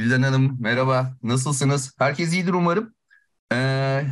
Bildan Hanım merhaba. Nasılsınız? Herkes iyidir umarım. Ee,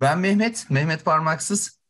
ben Mehmet, Mehmet Parmaksız.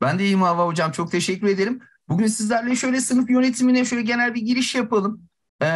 Ben de iyiyim Hava Hocam. Çok teşekkür ederim. Bugün sizlerle şöyle sınıf yönetimine şöyle genel bir giriş yapalım. Ee,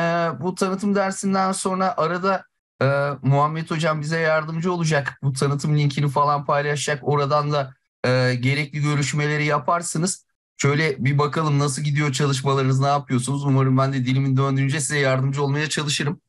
bu tanıtım dersinden sonra arada e, Muhammed Hocam bize yardımcı olacak. Bu tanıtım linkini falan paylaşacak. Oradan da e, gerekli görüşmeleri yaparsınız. Şöyle bir bakalım nasıl gidiyor çalışmalarınız, ne yapıyorsunuz? Umarım ben de dilimin döndüğünce size yardımcı olmaya çalışırım.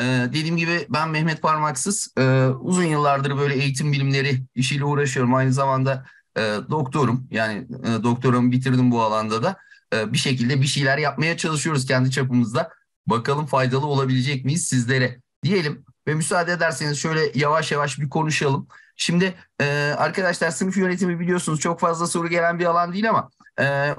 Ee, dediğim gibi ben Mehmet Parmaksız. Ee, uzun yıllardır böyle eğitim bilimleri işiyle uğraşıyorum. Aynı zamanda e, doktorum. Yani e, doktoramı bitirdim bu alanda da. E, bir şekilde bir şeyler yapmaya çalışıyoruz kendi çapımızda. Bakalım faydalı olabilecek miyiz sizlere diyelim. Ve müsaade ederseniz şöyle yavaş yavaş bir konuşalım. Şimdi e, arkadaşlar sınıf yönetimi biliyorsunuz çok fazla soru gelen bir alan değil ama e,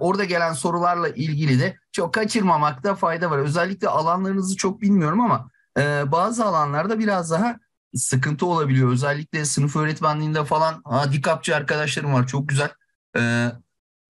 orada gelen sorularla ilgili de çok kaçırmamakta fayda var. Özellikle alanlarınızı çok bilmiyorum ama e, bazı alanlarda biraz daha sıkıntı olabiliyor. Özellikle sınıf öğretmenliğinde falan ha, dikapçı arkadaşlarım var çok güzel. E,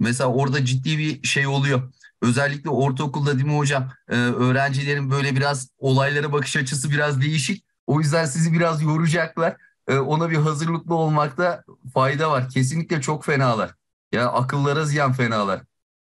mesela orada ciddi bir şey oluyor. Özellikle ortaokulda değil mi hocam? E, öğrencilerin böyle biraz olaylara bakış açısı biraz değişik. O yüzden sizi biraz yoracaklar. E, ona bir hazırlıklı olmakta fayda var. Kesinlikle çok fenalar. Ya akıllara ziyan fenalar.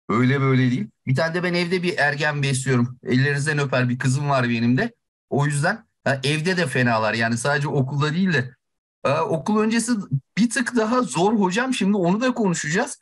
Öyle böyle değil. Bir tane de ben evde bir ergen besliyorum. Ellerinizden öper bir kızım var benim de. O yüzden ha, evde de fenalar. Yani sadece okulda değil de ha, okul öncesi bir tık daha zor hocam. Şimdi onu da konuşacağız.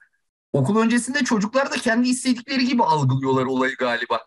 Okul öncesinde çocuklar da kendi istedikleri gibi algılıyorlar olayı galiba.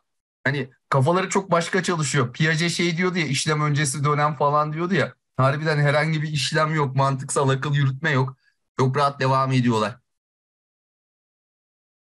Hani kafaları çok başka çalışıyor. Piaget şey diyordu ya işlem öncesi dönem falan diyordu ya. Harbiden herhangi bir işlem yok, mantıksal akıl yürütme yok. Çok rahat devam ediyorlar.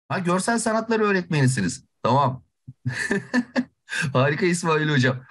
Ha görsel sanatlar öğretmenisiniz. Tamam. Harika İsmail Hocam.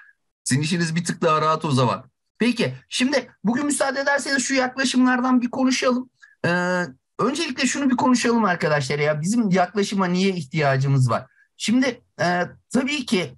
Sizin işiniz bir tık daha rahat o zaman. Peki şimdi bugün müsaade ederseniz şu yaklaşımlardan bir konuşalım. Ee, öncelikle şunu bir konuşalım arkadaşlar ya bizim yaklaşıma niye ihtiyacımız var? Şimdi e, tabii ki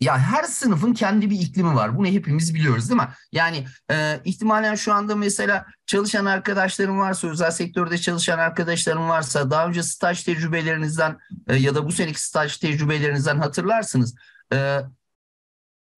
ya her sınıfın kendi bir iklimi var. Bunu hepimiz biliyoruz değil mi? Yani e, ihtimalen şu anda mesela çalışan arkadaşlarım varsa, özel sektörde çalışan arkadaşlarım varsa, daha önce staj tecrübelerinizden e, ya da bu seneki staj tecrübelerinizden hatırlarsınız. E,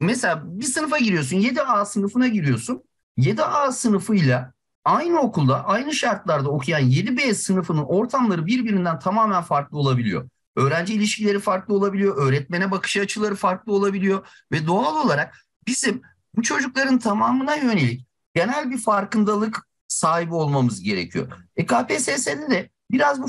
mesela bir sınıfa giriyorsun, 7A sınıfına giriyorsun. 7A sınıfıyla aynı okulda, aynı şartlarda okuyan 7B sınıfının ortamları birbirinden tamamen farklı olabiliyor. Öğrenci ilişkileri farklı olabiliyor, öğretmene bakış açıları farklı olabiliyor ve doğal olarak bizim bu çocukların tamamına yönelik genel bir farkındalık sahibi olmamız gerekiyor. E KPSS'de de biraz bu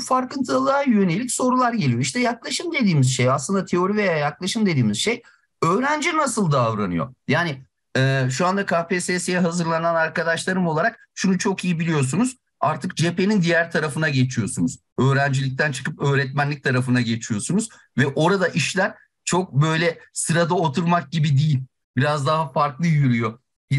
farkındalığa yönelik sorular geliyor. İşte yaklaşım dediğimiz şey aslında teori veya yaklaşım dediğimiz şey öğrenci nasıl davranıyor? Yani e, şu anda KPSS'ye hazırlanan arkadaşlarım olarak şunu çok iyi biliyorsunuz artık cephenin diğer tarafına geçiyorsunuz. Öğrencilikten çıkıp öğretmenlik tarafına geçiyorsunuz ve orada işler çok böyle sırada oturmak gibi değil. Biraz daha farklı yürüyor.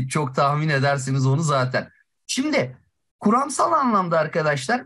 Çok tahmin edersiniz onu zaten. Şimdi kuramsal anlamda arkadaşlar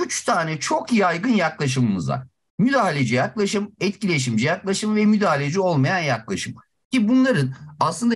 üç tane çok yaygın yaklaşımımız var. Müdahaleci yaklaşım, etkileşimci yaklaşım ve müdahaleci olmayan yaklaşım. Ki bunların aslında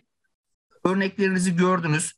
örneklerinizi gördünüz.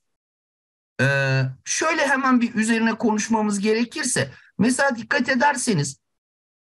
Ee, şöyle hemen bir üzerine konuşmamız gerekirse mesela dikkat ederseniz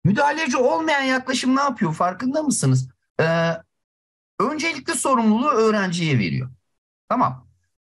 müdahaleci olmayan yaklaşım ne yapıyor farkında mısınız? Ee, öncelikle sorumluluğu öğrenciye veriyor. Tamam.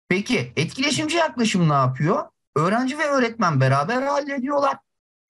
Peki etkileşimci yaklaşım ne yapıyor? Öğrenci ve öğretmen beraber hallediyorlar.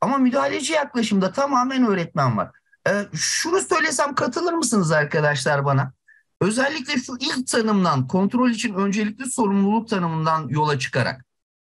Ama müdahaleci yaklaşımda tamamen öğretmen var. Ee, şunu söylesem katılır mısınız arkadaşlar bana? Özellikle şu ilk tanımdan, kontrol için öncelikli sorumluluk tanımından yola çıkarak,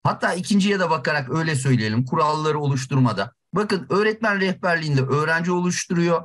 hatta ikinciye de bakarak öyle söyleyelim, kuralları oluşturmada. Bakın öğretmen rehberliğinde öğrenci oluşturuyor,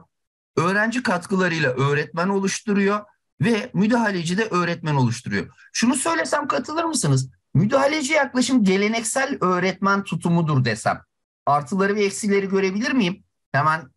öğrenci katkılarıyla öğretmen oluşturuyor ve müdahaleci de öğretmen oluşturuyor. Şunu söylesem katılır mısınız? Müdahaleci yaklaşım geleneksel öğretmen tutumudur desem. Artıları ve eksileri görebilir miyim? Hemen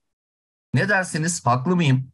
ne dersiniz? Haklı mıyım?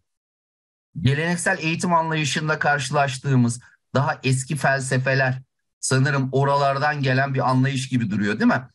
geleneksel eğitim anlayışında karşılaştığımız daha eski felsefeler sanırım oralardan gelen bir anlayış gibi duruyor değil mi?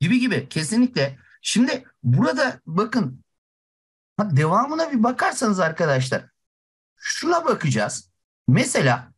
Gibi gibi kesinlikle. Şimdi burada bakın devamına bir bakarsanız arkadaşlar şuna bakacağız. Mesela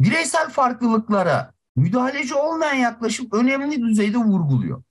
bireysel farklılıklara müdahaleci olmayan yaklaşım önemli düzeyde vurguluyor.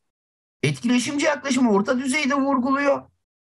Etkileşimci yaklaşım orta düzeyde vurguluyor.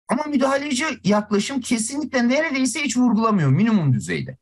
Ama müdahaleci yaklaşım kesinlikle neredeyse hiç vurgulamıyor minimum düzeyde.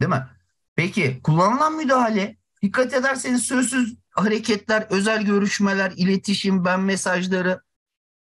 Değil mi? Peki kullanılan müdahale dikkat ederseniz sözsüz hareketler, özel görüşmeler, iletişim, ben mesajları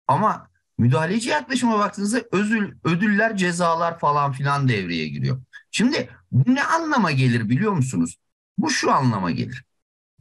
ama müdahaleci yaklaşıma baktığınızda özül, ödüller, cezalar falan filan devreye giriyor. Şimdi bu ne anlama gelir biliyor musunuz? Bu şu anlama gelir.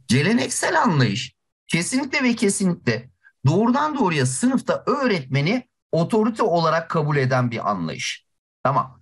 Geleneksel anlayış kesinlikle ve kesinlikle doğrudan doğruya sınıfta öğretmeni otorite olarak kabul eden bir anlayış. Tamam.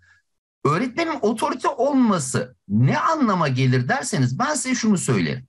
Öğretmenin otorite olması ne anlama gelir derseniz ben size şunu söylerim.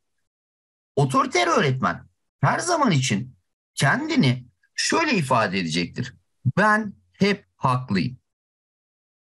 Otoriter öğretmen her zaman için kendini şöyle ifade edecektir. Ben hep haklıyım.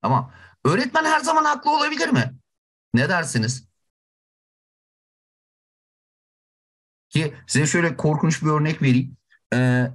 Ama öğretmen her zaman haklı olabilir mi? Ne dersiniz? Ki size şöyle korkunç bir örnek vereyim. Ee,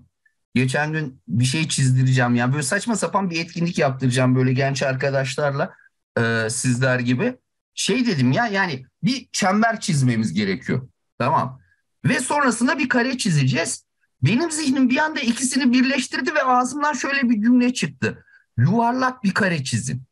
geçen gün bir şey çizdireceğim. Yani böyle saçma sapan bir etkinlik yaptıracağım böyle genç arkadaşlarla e, sizler gibi. Şey dedim ya yani bir çember çizmemiz gerekiyor. Tamam. Ve sonrasında bir kare çizeceğiz. Benim zihnim bir anda ikisini birleştirdi ve ağzımdan şöyle bir cümle çıktı. Yuvarlak bir kare çizin.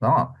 Tamam.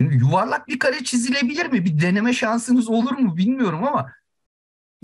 Şimdi yuvarlak bir kare çizilebilir mi? Bir deneme şansınız olur mu bilmiyorum ama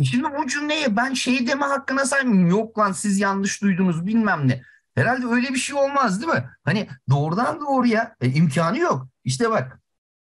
Şimdi bu cümleye ben şey deme hakkına sahibim. Yok lan siz yanlış duydunuz bilmem ne. Herhalde öyle bir şey olmaz değil mi? Hani doğrudan doğruya e, imkanı yok. İşte bak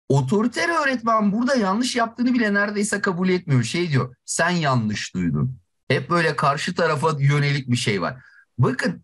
otoriter öğretmen burada yanlış yaptığını bile neredeyse kabul etmiyor. Şey diyor sen yanlış duydun. Hep böyle karşı tarafa yönelik bir şey var. Bakın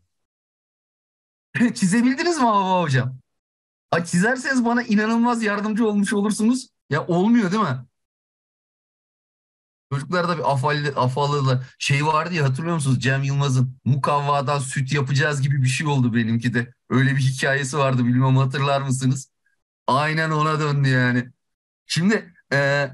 çizebildiniz mi Hava Hocam? A, çizerseniz bana inanılmaz yardımcı olmuş olursunuz. Ya olmuyor değil mi? Çocuklarda bir afalle, afalı şey vardı ya hatırlıyor musunuz? Cem Yılmaz'ın mukavvadan süt yapacağız gibi bir şey oldu benimki de. Öyle bir hikayesi vardı bilmem hatırlar mısınız? Aynen ona döndü yani. Şimdi e,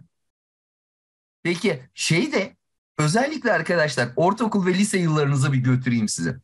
peki şey de özellikle arkadaşlar ortaokul ve lise yıllarınıza bir götüreyim size.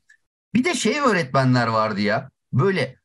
Bir de şey öğretmenler vardı ya böyle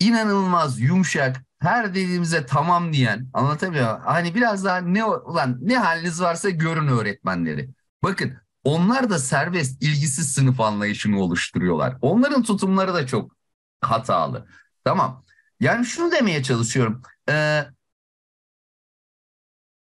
inanılmaz yumuşak her dediğimize tamam diyen anlatabiliyor? Hani biraz daha ne ulan ne haliniz varsa görün öğretmenleri. Bakın onlar da serbest ilgisiz sınıf anlayışını oluşturuyorlar. Onların tutumları da çok hatalı. Tamam. Yani şunu demeye çalışıyorum. Ee,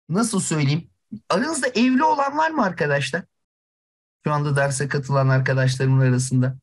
nasıl söyleyeyim? Aranızda evli olan var mı arkadaşlar? Şu anda derse katılan arkadaşlarımın arasında.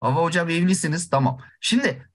Hava hocam evlisiniz. Tamam. Şimdi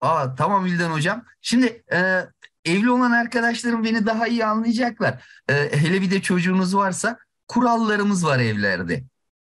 Aa, tamam Vildan hocam. Şimdi e, evli olan arkadaşlarım beni daha iyi anlayacaklar. E, hele bir de çocuğunuz varsa kurallarımız var evlerde.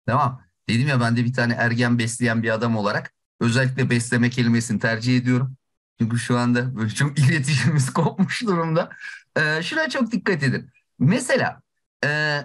Tamam. Dedim ya ben de bir tane ergen besleyen bir adam olarak özellikle besleme kelimesini tercih ediyorum. Çünkü şu anda böyle çok iletişimimiz kopmuş durumda. E, şuna çok dikkat edin. Mesela e,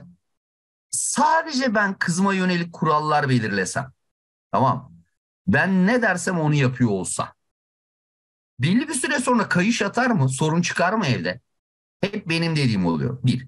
sadece ben kızıma yönelik kurallar belirlesem. Tamam. Ben ne dersem onu yapıyor olsa belli bir süre sonra kayış atar mı? Sorun çıkar mı evde? Hep benim dediğim oluyor. Bir.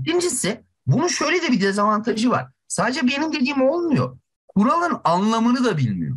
İkincisi bunun şöyle de bir dezavantajı var. Sadece benim dediğim olmuyor. Kuralın anlamını da bilmiyor.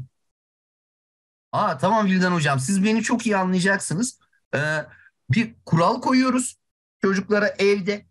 Aa tamam Vildan hocam siz beni çok iyi anlayacaksınız. Ee, bir kural koyuyoruz çocuklara evde.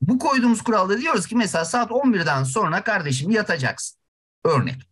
Bu koyduğumuz kuralda diyoruz ki mesela saat 11'den sonra kardeşim yatacaksın. Örnek.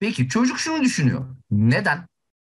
Peki çocuk şunu düşünüyor. Neden?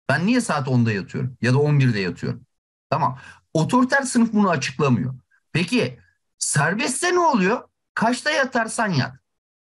Ben niye saat 10'da yatıyorum ya da 11'de yatıyorum? Tamam. Otoriter sınıf bunu açıklamıyor. Peki serbestte ne oluyor? Kaçta yatarsan yat.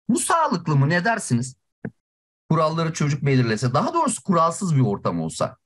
Bu sağlıklı mı ne dersiniz? Kuralları çocuk belirlese. Daha doğrusu kuralsız bir ortam olsa.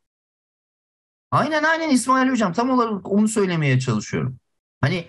Aynen aynen İsmail Hocam tam olarak onu söylemeye çalışıyorum. Hani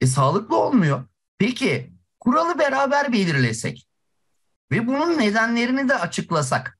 e, sağlıklı olmuyor. Peki kuralı beraber belirlesek ve bunun nedenlerini de açıklasak.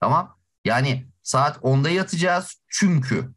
Tamam. Yani Saat 10'da yatacağız çünkü.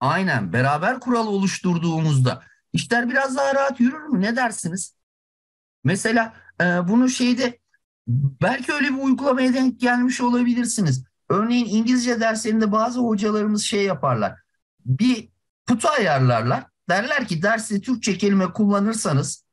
Aynen beraber kural oluşturduğumuzda işler biraz daha rahat yürür mü? Ne dersiniz? Mesela e, bunu şeyde belki öyle bir uygulamaya denk gelmiş olabilirsiniz. Örneğin İngilizce derslerinde bazı hocalarımız şey yaparlar. Bir kutu ayarlarlar. Derler ki derste Türkçe kelime kullanırsanız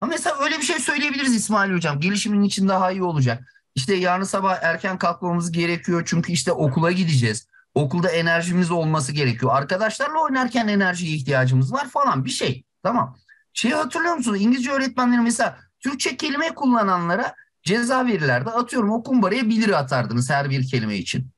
ama mesela öyle bir şey söyleyebiliriz İsmail Hocam. Gelişimin için daha iyi olacak. İşte yarın sabah erken kalkmamız gerekiyor çünkü işte okula gideceğiz. Okulda enerjimiz olması gerekiyor. Arkadaşlarla oynarken enerjiye ihtiyacımız var falan bir şey. Tamam. Şeyi hatırlıyor musunuz? İngilizce öğretmenleri mesela Türkçe kelime kullananlara ceza verirlerdi. Atıyorum o kumbaraya 1 lira atardınız her bir kelime için.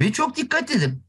Ve çok dikkat edin.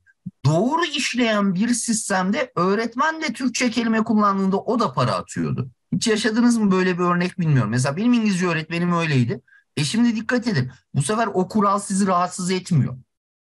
Doğru işleyen bir sistemde öğretmen de Türkçe kelime kullandığında o da para atıyordu. Hiç yaşadınız mı böyle bir örnek bilmiyorum. Mesela benim İngilizce öğretmenim öyleydi. E şimdi dikkat edin. Bu sefer o kural sizi rahatsız etmiyor.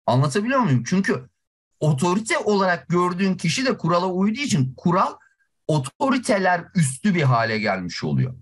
Anlatabiliyor muyum? Çünkü otorite olarak gördüğün kişi de kurala uyduğu için kural otoriteler üstü bir hale gelmiş oluyor.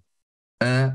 Ee,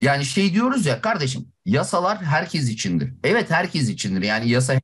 yani şey diyoruz ya kardeşim yasalar herkes içindir. Evet herkes içindir. Yani yasa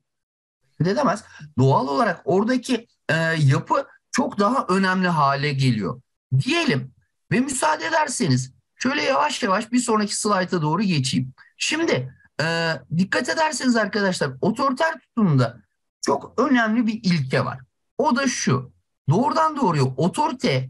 edemez. Doğal olarak oradaki e, yapı çok daha önemli hale geliyor. Diyelim ve müsaade ederseniz şöyle yavaş yavaş bir sonraki slayta doğru geçeyim. Şimdi e, dikkat ederseniz arkadaşlar otoriter tutumda çok önemli bir ilke var. O da şu. Doğrudan doğruya otorite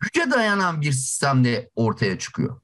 güce dayanan bir sistemde ortaya çıkıyor.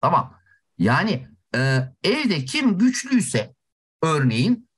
Tamam. Yani e, evde kim güçlüyse örneğin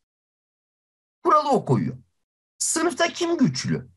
kuralı o koyuyor. Sınıfta kim güçlü?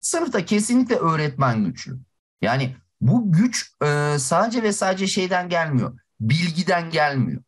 Sınıfta kesinlikle öğretmen güçlü. Yani bu güç e, sadece ve sadece şeyden gelmiyor. Bilgiden gelmiyor.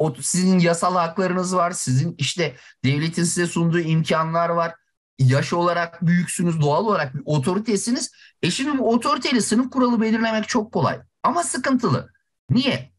O, sizin yasal haklarınız var. Sizin işte devletin size sunduğu imkanlar var. Yaş olarak büyüksünüz. Doğal olarak bir otoritesiniz. E şimdi bu otoriteyle sınıf kuralı belirlemek çok kolay. Ama sıkıntılı. Niye?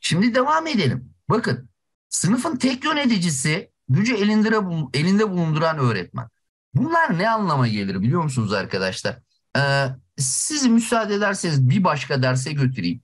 Şimdi devam edelim. Bakın sınıfın tek yöneticisi gücü elinde, elinde bulunduran öğretmen. Bunlar ne anlama gelir biliyor musunuz arkadaşlar? Ee, siz müsaade ederseniz bir başka derse götüreyim.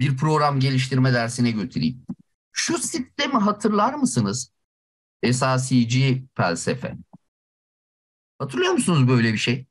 Bir program geliştirme dersine götüreyim. Şu sistemi hatırlar mısınız? Esasici felsefe. Hatırlıyor musunuz böyle bir şey?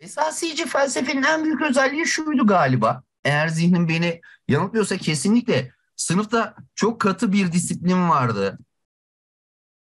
Esasici felsefenin en büyük özelliği şuydu galiba. Eğer zihnim beni yanıltmıyorsa kesinlikle sınıfta çok katı bir disiplin vardı.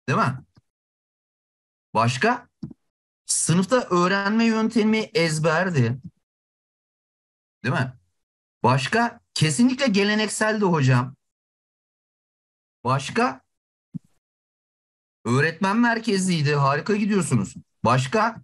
Değil mi? Başka? Sınıfta öğrenme yöntemi ezberdi. Değil mi? Başka? Kesinlikle gelenekseldi hocam. Başka? Öğretmen merkezliydi. Harika gidiyorsunuz. Başka?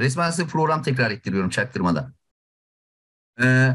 Resmen size program tekrar ettiriyorum çaktırmadan. Ee,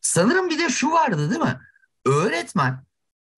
sanırım bir de şu vardı değil mi? Öğretmen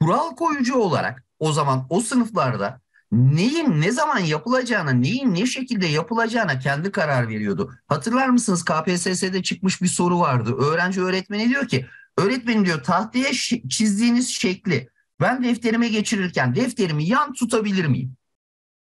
kural koyucu olarak o zaman o sınıflarda neyin ne zaman yapılacağına, neyin ne şekilde yapılacağına kendi karar veriyordu. Hatırlar mısınız KPSS'de çıkmış bir soru vardı. Öğrenci öğretmeni diyor ki, öğretmenim diyor tahtaya çizdiğiniz şekli ben defterime geçirirken defterimi yan tutabilir miyim?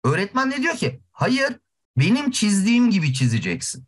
Öğretmen de diyor ki, hayır benim çizdiğim gibi çizeceksin.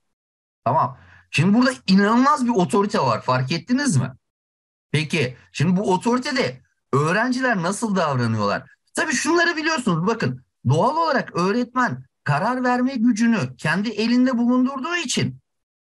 Tamam. Şimdi burada inanılmaz bir otorite var fark ettiniz mi? Peki şimdi bu otoritede öğrenciler nasıl davranıyorlar? Tabii şunları biliyorsunuz bakın doğal olarak öğretmen karar verme gücünü kendi elinde bulundurduğu için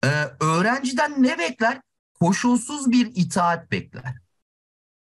e, öğrenciden ne bekler? Koşulsuz bir itaat bekler.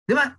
Değil mi?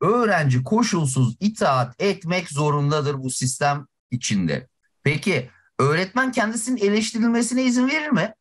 Öğrenci koşulsuz itaat etmek zorundadır bu sistem içinde. Peki öğretmen kendisinin eleştirilmesine izin verir mi?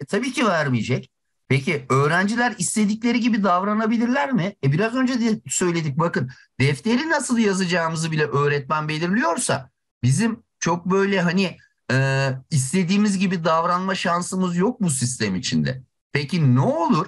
E, tabii ki vermeyecek. Peki öğrenciler istedikleri gibi davranabilirler mi? E biraz önce de söyledik bakın defteri nasıl yazacağımızı bile öğretmen belirliyorsa bizim çok böyle hani e, istediğimiz gibi davranma şansımız yok bu sistem içinde. Peki ne olur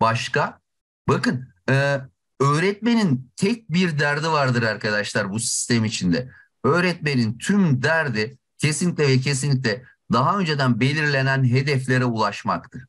başka? Bakın e, öğretmenin tek bir derdi vardır arkadaşlar bu sistem içinde. Öğretmenin tüm derdi kesinlikle ve kesinlikle daha önceden belirlenen hedeflere ulaşmaktır.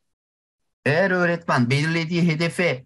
Eğer öğretmen belirlediği hedefe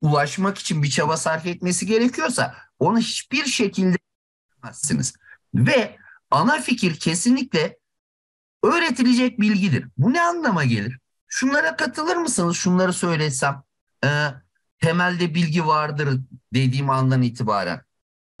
ulaşmak için bir çaba sarf etmesi gerekiyorsa onu hiçbir şekilde yapamazsınız. Ve ana fikir kesinlikle öğretilecek bilgidir. Bu ne anlama gelir? Şunlara katılır mısınız? Şunları söylesem. Ee, temelde bilgi vardır dediğim andan itibaren.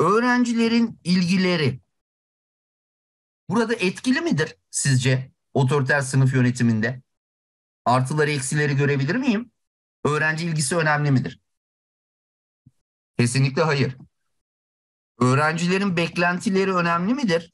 Öğrencilerin ilgileri burada etkili midir sizce otoriter sınıf yönetiminde? Artıları eksileri görebilir miyim? Öğrenci ilgisi önemli midir? Kesinlikle hayır. Öğrencilerin beklentileri önemli midir?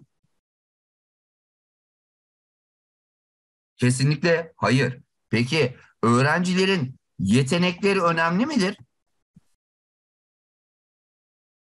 Kesinlikle hayır. Peki öğrencilerin yetenekleri önemli midir?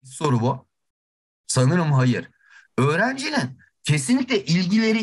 Soru bu. Sanırım hayır. Öğrencinin kesinlikle ilgileri,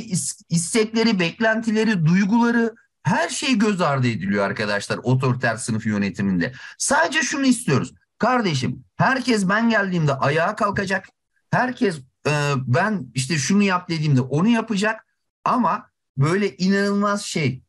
istekleri, beklentileri, duyguları Her şey göz ardı ediliyor arkadaşlar otoriter sınıf yönetiminde. Sadece şunu istiyoruz. Kardeşim herkes ben geldiğimde ayağa kalkacak. Herkes e, ben işte şunu yap dediğimde onu yapacak. Ama böyle inanılmaz şey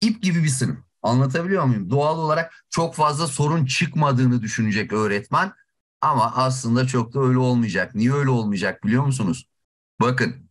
ip gibi bir sınıf. Anlatabiliyor muyum? Doğal olarak çok fazla sorun çıkmadığını düşünecek öğretmen. Ama aslında çok da öyle olmayacak. Niye öyle olmayacak biliyor musunuz? Bakın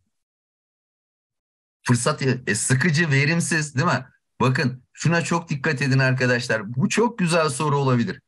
fırsat e, sıkıcı, verimsiz değil mi? Bakın şuna çok dikkat edin arkadaşlar. Bu çok güzel soru olabilir.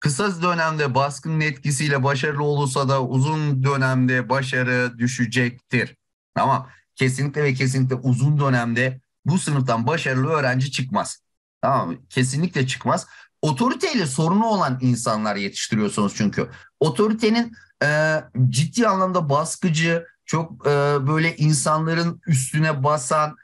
Kısa dönemde baskının etkisiyle başarılı olursa da uzun dönemde başarı düşecektir. Tamam. Kesinlikle ve kesinlikle uzun dönemde bu sınıftan başarılı öğrenci çıkmaz. Tamam mı? Kesinlikle çıkmaz. Otoriteyle sorunu olan insanlar yetiştiriyorsunuz çünkü. Otoritenin e, ciddi anlamda baskıcı, çok e, böyle insanların üstüne basan,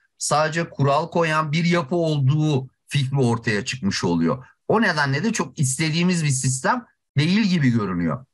sadece kural koyan bir yapı olduğu fikri ortaya çıkmış oluyor. O nedenle de çok istediğimiz bir sistem değil gibi görünüyor.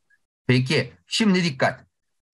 Peki şimdi dikkat.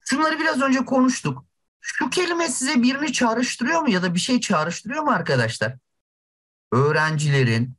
Şunları biraz önce konuştuk. Şu kelime size birini çağrıştırıyor mu ya da bir şey çağrıştırıyor mu arkadaşlar? Öğrencilerin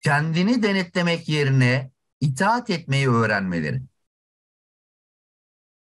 kendini denetlemek yerine itaat etmeyi öğrenmeleri.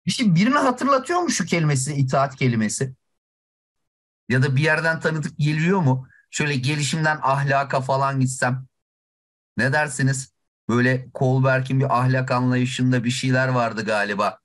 Bir şey birini hatırlatıyor mu şu kelimesi, itaat kelimesi? Ya da bir yerden tanıdık geliyor mu? Şöyle gelişimden ahlaka falan gitsem. Ne dersiniz? Böyle Kolberg'in bir ahlak anlayışında bir şeyler vardı galiba.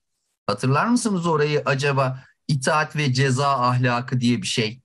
Hatırlar mısınız orayı acaba? İtaat ve ceza ahlakı diye bir şey.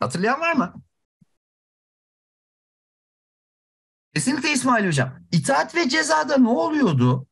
Hatırlayan var mı? Kesinlikle İsmail Hocam. İtaat ve cezada ne oluyordu?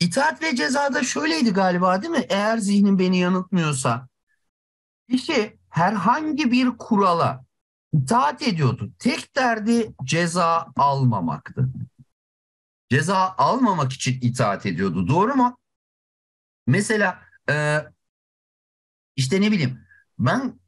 İtaat ve cezada şöyleydi galiba değil mi? Eğer zihnim beni yanıltmıyorsa. Kişi herhangi bir kurala itaat ediyordu. Tek derdi ceza almamaktı. Ceza almamak için itaat ediyordu. Doğru mu? Mesela e, işte ne bileyim ben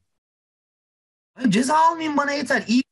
ceza almayayım bana yeter. İyi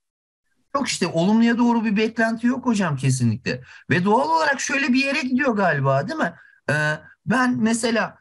Yok işte olumluya doğru bir beklenti yok hocam kesinlikle. Ve doğal olarak şöyle bir yere gidiyor galiba değil mi? Ee, ben mesela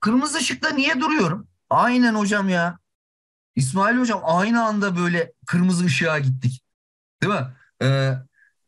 kırmızı ışıkta niye duruyorum? Aynen hocam ya. İsmail hocam aynı anda böyle kırmızı ışığa gittik. Değil mi? Ee,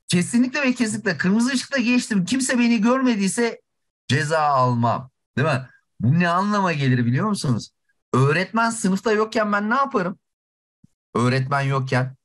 kesinlikle ve kesinlikle kırmızı ışıkta geçtim. Kimse beni görmediyse ceza almam. Değil mi? Bu ne anlama gelir biliyor musunuz? Öğretmen sınıfta yokken ben ne yaparım? Öğretmen yokken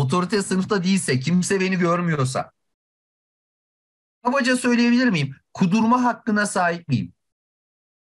otorite sınıfta değilse, kimse beni görmüyorsa, kabaca söyleyebilir miyim? Kudurma hakkına sahip miyim?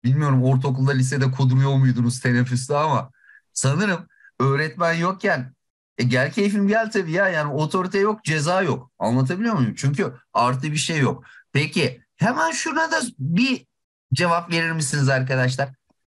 Bilmiyorum ortaokulda, lisede kuduruyor muydunuz teneffüste ama sanırım öğretmen yokken e, gel keyfim gel tabii ya yani otorite yok, ceza yok. Anlatabiliyor muyum? Çünkü artı bir şey yok. Peki hemen şuna da bir cevap verir misiniz arkadaşlar?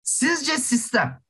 Sizce sistem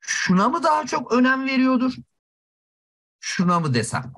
şuna mı daha çok önem veriyordur? Şuna mı desem?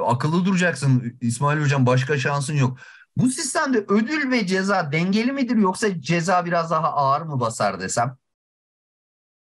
Akıllı duracaksın İsmail Hocam başka şansın yok. Bu sistemde ödül ve ceza dengeli midir yoksa ceza biraz daha ağır mı basar desem?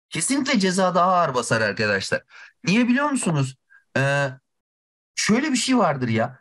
Kesinlikle ceza daha ağır basar arkadaşlar. Niye biliyor musunuz? Ee, şöyle bir şey vardır ya.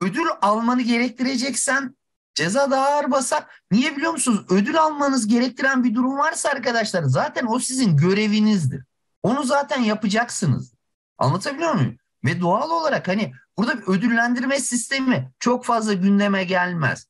Ödül almanı gerektireceksen Ceza daha ağır basar. Niye biliyor musunuz? Ödül almanız gerektiren bir durum varsa arkadaşlar zaten o sizin görevinizdir. Onu zaten yapacaksınız. Anlatabiliyor muyum? Ve doğal olarak hani burada bir ödüllendirme sistemi çok fazla gündeme gelmez.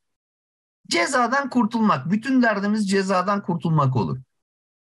Cezadan kurtulmak. Bütün derdimiz cezadan kurtulmak olur.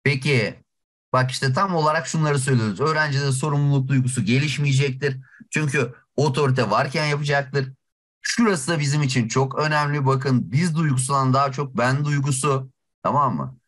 Peki bak işte tam olarak şunları söylüyoruz. Öğrencide sorumluluk duygusu gelişmeyecektir. Çünkü otorite varken yapacaktır. Şurası da bizim için çok önemli. Bakın biz duygusundan daha çok ben duygusu. Tamam mı?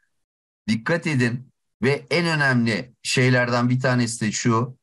Dikkat edin ve en önemli şeylerden bir tanesi de şu.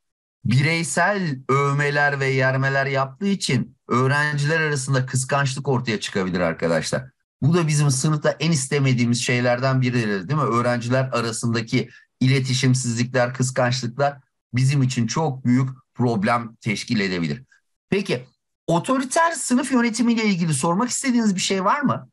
Bireysel övmeler ve yermeler yaptığı için öğrenciler arasında kıskançlık ortaya çıkabilir arkadaşlar. Bu da bizim sınıfta en istemediğimiz şeylerden biridir değil mi? Öğrenciler arasındaki iletişimsizlikler, kıskançlıklar bizim için çok büyük problem teşkil edebilir. Peki Otoriter sınıf yönetimiyle ilgili sormak istediğiniz bir şey var mı?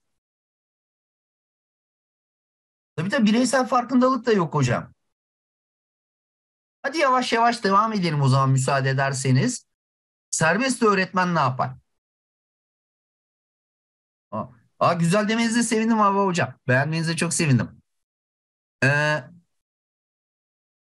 Tabii tabii bireysel farkındalık da yok hocam. Hadi yavaş yavaş devam edelim o zaman müsaade ederseniz. Serbest öğretmen ne yapar? Aa, aa güzel demenize sevindim abi hocam. Beğenmenize çok sevindim. Ee,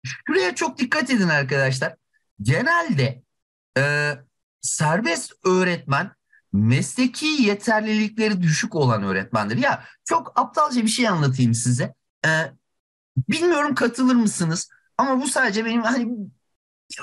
şuraya çok dikkat edin arkadaşlar. Genelde e, serbest öğretmen mesleki yeterlilikleri düşük olan öğretmendir. Ya çok aptalca bir şey anlatayım size. Ee, bilmiyorum katılır mısınız? Ama bu sadece benim hani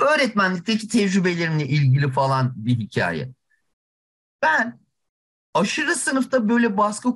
öğretmenlikteki tecrübelerimle ilgili falan bir hikaye. Ben aşırı sınıfta böyle baskı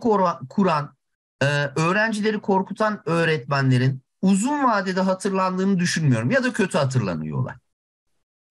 kuran, e, öğrencileri korkutan öğretmenlerin uzun vadede hatırlandığını düşünmüyorum ya da kötü hatırlanıyorlar.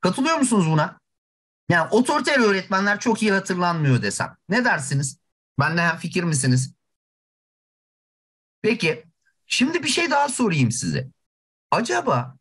Katılıyor musunuz buna? Yani otoriter öğretmenler çok iyi hatırlanmıyor desem. Ne dersiniz? Benle hem fikir misiniz? Peki, şimdi bir şey daha sorayım size. Acaba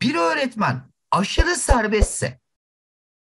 bir öğretmen aşırı serbestse,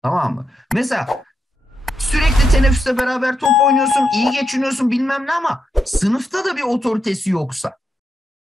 tamam mı? Mesela sürekli teneffüste beraber top oynuyorsun, iyi geçiniyorsun bilmem ne ama sınıfta da bir otoritesi yoksa.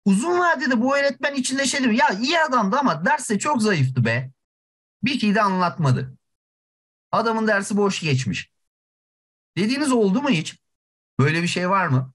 Uzun vadede bu öğretmen içinde şey diyor. Ya iyi adamdı ama derste çok zayıftı be. Bir şey de anlatmadı. Adamın dersi boş geçmiş. Dediğiniz oldu mu hiç? Böyle bir şey var mı?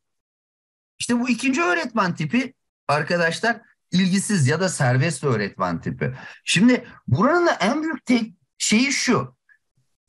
İşte bu ikinci öğretmen tipi arkadaşlar ilgisiz ya da serbest öğretmen tipi. Şimdi buranın da en büyük tek şeyi şu.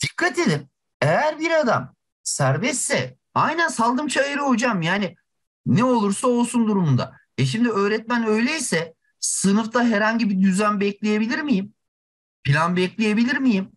Dikkat edin. Eğer bir adam serbestse aynen saldım çayırı hocam yani ne olursa olsun durumunda. E şimdi öğretmen öyleyse sınıfta herhangi bir düzen bekleyebilir miyim? Plan bekleyebilir miyim?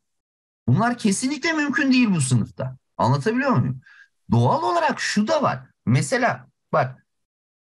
Bunlar kesinlikle mümkün değil bu sınıfta. Anlatabiliyor muyum? Doğal olarak şu da var. Mesela bak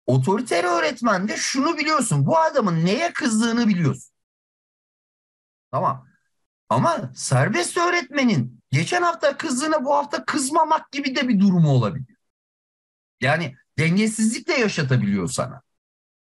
otoriter öğretmende şunu biliyorsun. Bu adamın neye kızdığını biliyorsun. Tamam. Ama serbest öğretmenin geçen hafta kızdığına bu hafta kızmamak gibi de bir durumu olabilir. Yani dengesizlik de yaşatabiliyor sana.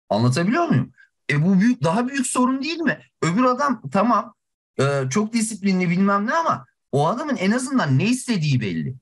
Anlatabiliyor muyum? E bu büyük daha büyük sorun değil mi? Öbür adam tamam e, çok disiplinli bilmem ne ama o adamın en azından ne istediği belli.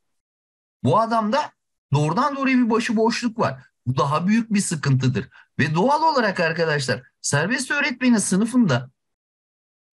Bu adamda doğrudan doğruya bir başıboşluk var. Bu daha büyük bir sıkıntıdır. Ve doğal olarak arkadaşlar serbest öğretmenin sınıfında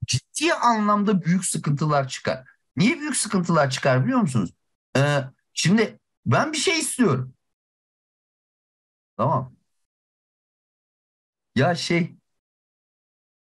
ciddi anlamda büyük sıkıntılar çıkar. Niye büyük sıkıntılar çıkar biliyor musunuz? Ee, şimdi ben bir şey istiyorum. Tamam. Ya şey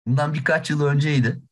bundan birkaç yıl önceydi.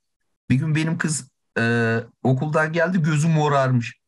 Bir gün benim kız e, okuldan geldi gözüm morarmış.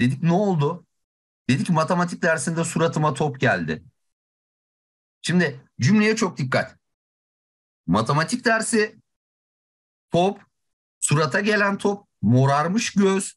Dedik ne oldu? Dedi ki matematik dersinde suratıma top geldi. Şimdi cümleye çok dikkat. Matematik dersi top, surata gelen top, morarmış göz.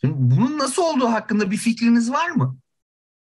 Şimdi bunun nasıl olduğu hakkında bir fikriniz var mı?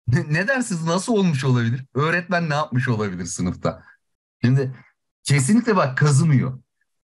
ne dersiniz nasıl olmuş olabilir? Öğretmen ne yapmış olabilir sınıfta? Şimdi kesinlikle bak kazımıyor.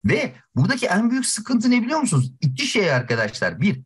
Ve buradaki en büyük sıkıntı ne biliyor musunuz? İki şey arkadaşlar. Bir,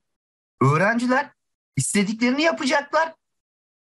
öğrenciler istediklerini yapacaklar.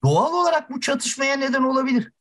Doğal olarak bu çatışmaya neden olabilir.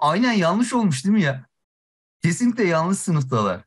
Aynen yanlış olmuş değil mi ya? Kesinlikle yanlış sınıftalar.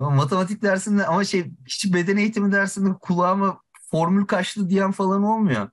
Matematik dersinde ama şey hiç beden eğitimi dersinde kulağıma formül kaçtı diyen falan olmuyor.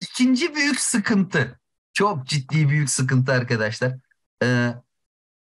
İkinci büyük sıkıntı. Çok ciddi büyük sıkıntı arkadaşlar. Ee,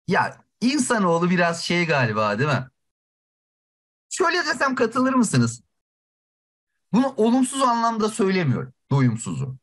ya insanoğlu biraz şey galiba değil mi? Şöyle desem katılır mısınız? Bunu olumsuz anlamda söylemiyorum. Doyumsuzu.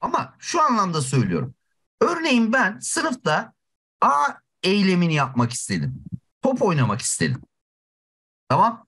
Ama şu anlamda söylüyorum. Örneğin ben sınıfta A eylemini yapmak istedim. Top oynamak istedim. Tamam.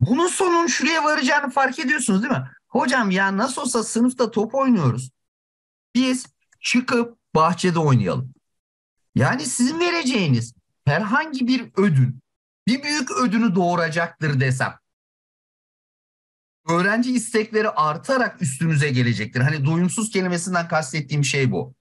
Bunun sonun şuraya varacağını fark ediyorsunuz değil mi? Hocam ya nasıl olsa sınıfta top oynuyoruz. Biz çıkıp bahçede oynayalım. Yani sizin vereceğiniz herhangi bir ödün bir büyük ödünü doğuracaktır desem. Öğrenci istekleri artarak üstünüze gelecektir. Hani doyumsuz kelimesinden kastettiğim şey bu.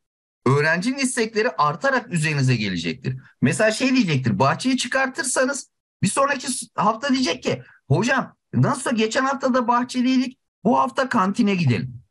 Öğrencinin istekleri artarak üzerinize gelecektir. Mesela şey diyecektir. Bahçeyi çıkartırsanız bir sonraki hafta diyecek ki hocam nasıl geçen hafta da bahçeliydik bu hafta kantine gidelim.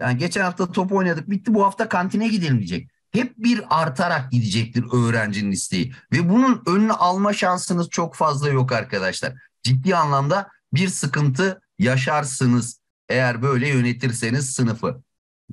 Yani geçen hafta top oynadık bitti bu hafta kantine gidelim diyecek hep bir artarak gidecektir öğrencinin isteği. Ve bunun önünü alma şansınız çok fazla yok arkadaşlar. Ciddi anlamda bir sıkıntı yaşarsınız eğer böyle yönetirseniz sınıfı.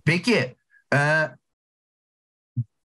Peki e,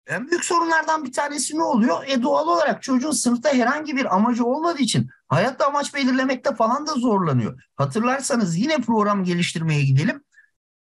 en büyük sorunlardan bir tanesi ne oluyor? E doğal olarak çocuğun sınıfta herhangi bir amacı olmadığı için hayatta amaç belirlemekte falan da zorlanıyor. Hatırlarsanız yine program geliştirmeye gidelim.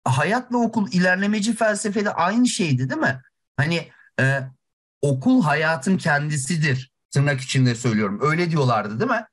hayat ve okul ilerlemeci felsefede aynı şeydi değil mi? Hani e, okul hayatın kendisidir tırnak içinde söylüyorum. Öyle diyorlardı değil mi?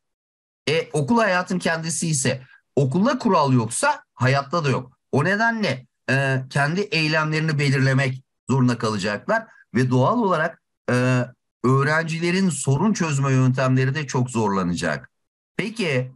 E, okul hayatın kendisi ise okulda kural yoksa hayatta da yok. O nedenle e, kendi eylemlerini belirlemek zorunda kalacaklar ve doğal olarak e, öğrencilerin sorun çözme yöntemleri de çok zorlanacak. Peki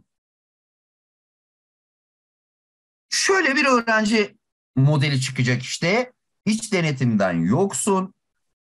şöyle bir öğrenci modeli çıkacak işte. Hiç denetimden yoksun,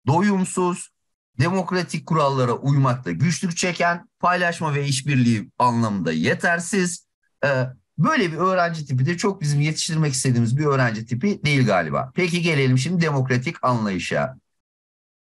doyumsuz, demokratik kurallara uymakta güçlük çeken, paylaşma ve işbirliği anlamında yetersiz. Ee, böyle bir öğrenci tipi de çok bizim yetiştirmek istediğimiz bir öğrenci tipi değil galiba. Peki gelelim şimdi demokratik anlayışa.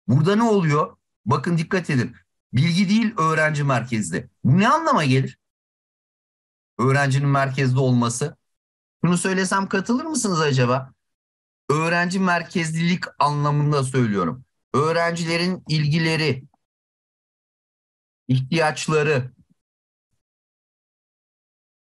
Burada ne oluyor? Bakın dikkat edin. Bilgi değil öğrenci merkezde. Bu ne anlama gelir? Öğrencinin merkezde olması. Bunu söylesem katılır mısınız acaba? Öğrenci merkezlilik anlamında söylüyorum. Öğrencilerin ilgileri, ihtiyaçları,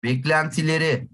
beklentileri,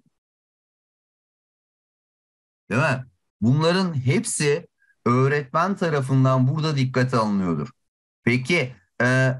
değil mi? Bunların hepsi öğretmen tarafından burada dikkate alınıyordur. Peki e,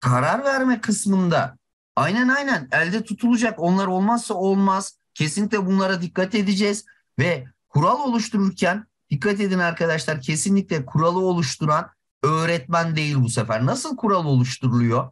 karar verme kısmında aynen aynen elde tutulacak onlar olmazsa olmaz. Kesinlikle bunlara dikkat edeceğiz ve kural oluştururken dikkat edin arkadaşlar kesinlikle kuralı oluşturan öğretmen değil bu sefer. Nasıl kural oluşturuluyor?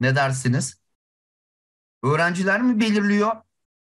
Ne dersiniz? Öğrenciler mi belirliyor?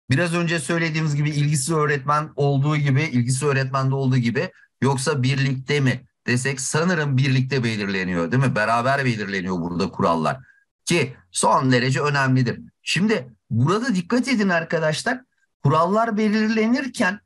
Biraz önce söylediğimiz gibi ilgisi öğretmen olduğu gibi, ilgisi öğretmende olduğu gibi yoksa birlikte mi desek sanırım birlikte belirleniyor değil mi? Beraber belirleniyor burada kurallar ki son derece önemlidir. Şimdi burada dikkat edin arkadaşlar kurallar belirlenirken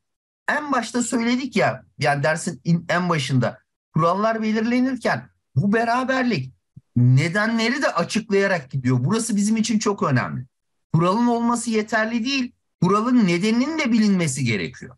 en başta söyledik ya yani dersin en başında kurallar belirlenirken bu beraberlik nedenleri de açıklayarak gidiyor. Burası bizim için çok önemli. Kuralın olması yeterli değil. Kuralın nedeninin de bilinmesi gerekiyor.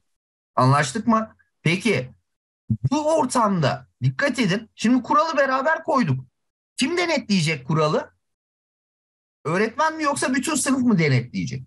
Anlaştık mı? Peki bu ortamda dikkat edin. Şimdi kuralı beraber koyduk. Kim denetleyecek kuralı? Öğretmen mi yoksa bütün sınıf mı denetleyecek?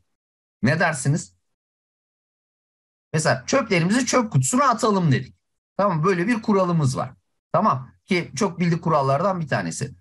Ne dersiniz? Mesela çöplerimizi çöp kutusuna atalım dedik. Tamam böyle bir kuralımız var. Tamam ki çok bildik kurallardan bir tanesi.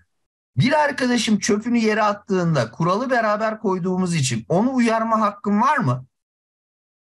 Bir arkadaşım çöpünü yere attığında kuralı beraber koyduğumuz için onu uyarma hakkım var mı?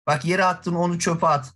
Bak yere attın onu çöpe at.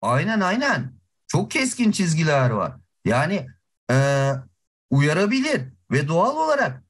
Aynen aynen. Çok keskin çizgiler var. Yani e, uyarabilir ve doğal olarak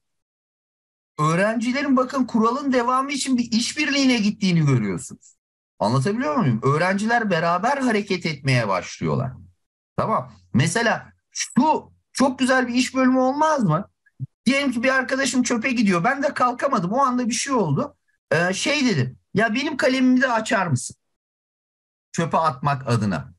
öğrencilerin bakın kuralın devamı için bir işbirliğine gittiğini görüyorsunuz. Anlatabiliyor muyum? Öğrenciler beraber hareket etmeye başlıyorlar. Tamam. Mesela şu çok güzel bir iş bölümü olmaz mı? Diyelim ki bir arkadaşım çöpe gidiyor. Ben de kalkamadım. O anda bir şey oldu. Ee, şey dedim. Ya benim kalemimi de açar mısın? Çöpe atmak adına.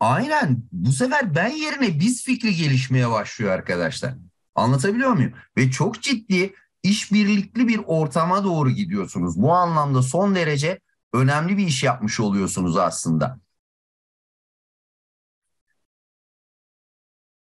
Aynen. Bu sefer ben yerine biz fikri gelişmeye başlıyor arkadaşlar. Anlatabiliyor muyum? Ve çok ciddi işbirlikli bir ortama doğru gidiyorsunuz. Bu anlamda son derece önemli bir iş yapmış oluyorsunuz aslında.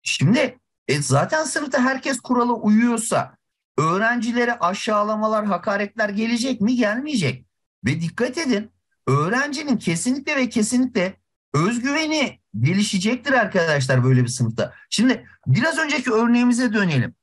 Şimdi e, zaten sınıfta herkes kurala uyuyorsa öğrencilere aşağılamalar, hakaretler gelecek mi? Gelmeyecek. Ve dikkat edin öğrencinin kesinlikle ve kesinlikle özgüveni gelişecektir arkadaşlar böyle bir sınıfta. Şimdi biraz önceki örneğimize dönelim.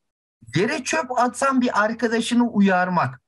Yere çöp atsan bir arkadaşını uyarmak.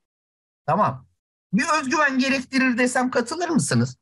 Tamam bir özgüven gerektirir desem katılır mısınız?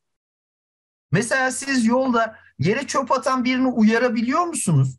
Mesela siz yolda yere çöp atan birini uyarabiliyor musunuz?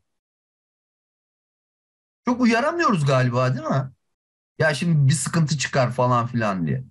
Çok uyaramıyoruz galiba değil mi? Ya şimdi bir sıkıntı çıkar falan filan diye.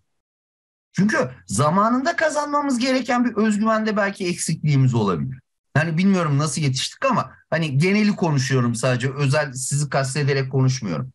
Çünkü zamanında kazanmamız gereken bir özgüvende belki eksikliğimiz olabilir. Yani bilmiyorum nasıl yetiştik ama hani geneli konuşuyorum sadece özel sizi kastederek konuşmuyorum.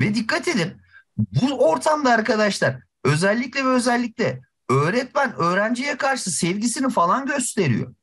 Ve dikkat edin bu ortamda arkadaşlar Özellikle ve özellikle öğretmen öğrenciye karşı sevgisini falan gösteriyor.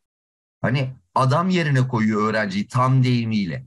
Hani adam yerine koyuyor öğrenciyi tam deyimiyle.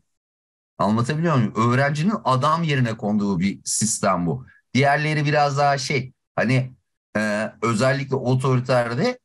Anlatabiliyor muyum? Öğrencinin adam yerine konduğu bir sistem bu. Diğerleri biraz daha şey hani e, özellikle otoriterde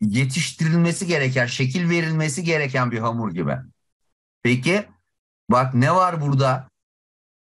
yetiştirilmesi gereken, şekil verilmesi gereken bir hamur gibi. Peki bak ne var burada?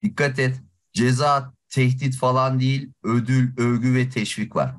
Dikkat et. Ceza tehdit falan değil, ödül, övgü ve teşvik var.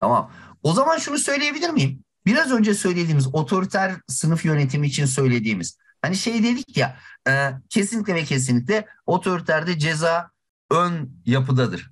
Tamam. o zaman şunu söyleyebilir miyim? Biraz önce söylediğimiz otoriter sınıf yönetimi için söylediğimiz hani şey dedik ya e, kesinlikle ve kesinlikle otoriterde ceza ön yapıdadır.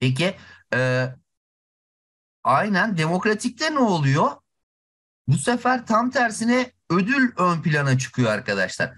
Peki e, aynen demokratikte ne oluyor? Bu sefer tam tersine ödül ön plana çıkıyor arkadaşlar.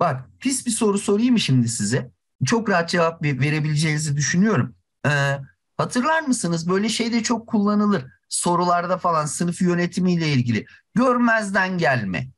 Bak pis bir soru sorayım mı şimdi size? Çok rahat cevap verebileceğinizi düşünüyorum. Ee, hatırlar mısınız? Böyle şey de çok kullanılır. Sorularda falan sınıf yönetimiyle ilgili. Görmezden gelme.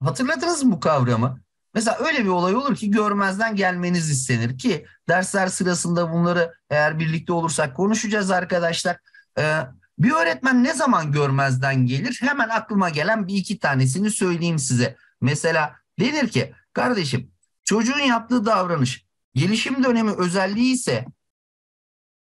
Hatırladınız mı bu kavramı? Mesela öyle bir olay olur ki görmezden gelmeniz istenir ki dersler sırasında bunları eğer birlikte olursak konuşacağız arkadaşlar. Ee, bir öğretmen ne zaman görmezden gelir? Hemen aklıma gelen bir iki tanesini söyleyeyim size. Mesela denir ki kardeşim çocuğun yaptığı davranış gelişim dönemi özelliği ise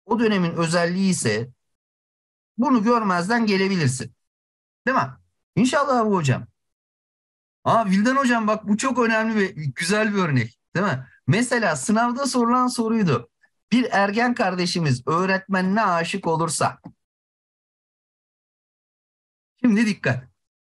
o dönemin özelliği ise bunu görmezden gelebilirsin. Değil mi? İnşallah bu hocam. Aa Vildan hocam bak bu çok önemli ve güzel bir örnek. Değil mi? Mesela sınavda sorulan soruydu. Bir ergen kardeşimiz öğretmenine aşık olursa. Şimdi dikkat.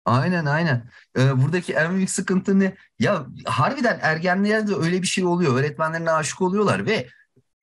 Aynen aynen. Ee, buradaki en büyük sıkıntı ne? Ya harbiden ergenlerde öyle bir şey oluyor. Öğretmenlerine aşık oluyorlar ve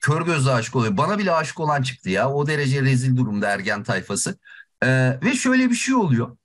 kör gözle aşık oluyor. Bana bile aşık olan çıktı ya. O derece rezil durumda ergen tayfası. Ee, ve şöyle bir şey oluyor.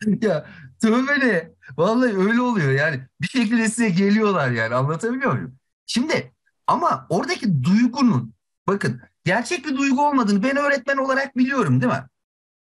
ya tövbe ne? Vallahi öyle oluyor yani. Bir şekilde size geliyorlar yani anlatabiliyor muyum? Şimdi ama oradaki duygunun bakın gerçek bir duygu olmadığını ben öğretmen olarak biliyorum değil mi?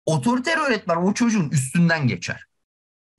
Otoriter öğretmen o çocuğun üstünden geçer.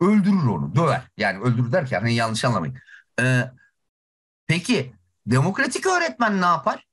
Öldürür onu, döver. Yani öldürür derken hani yanlış anlamayın. Ee, peki demokratik öğretmen ne yapar?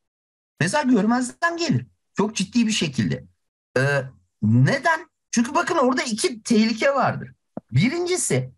Mesela görmezden gelir. Çok ciddi bir şekilde. Ee, neden? Çünkü bakın orada iki tehlike vardır. Birincisi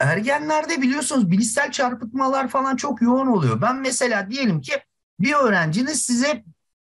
ergenlerde biliyorsunuz bilişsel çarpıtmalar falan çok yoğun oluyor. Ben mesela diyelim ki bir öğrenciniz size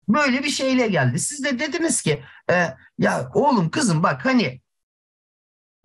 böyle bir şeyle geldi. Siz de dediniz ki e, ya oğlum kızım bak hani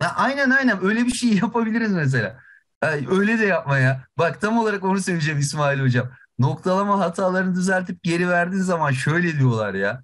ya aynen aynen öyle bir şey yapabiliriz mesela. Yani öyle de yapma ya. Bak tam olarak onu söyleyeceğim İsmail Hocam. Noktalama hatalarını düzeltip geri verdiğin zaman şöyle diyorlar ya.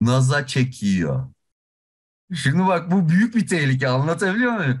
Naza çekiyor. Şimdi bak bu büyük bir tehlike anlatabiliyor muyum?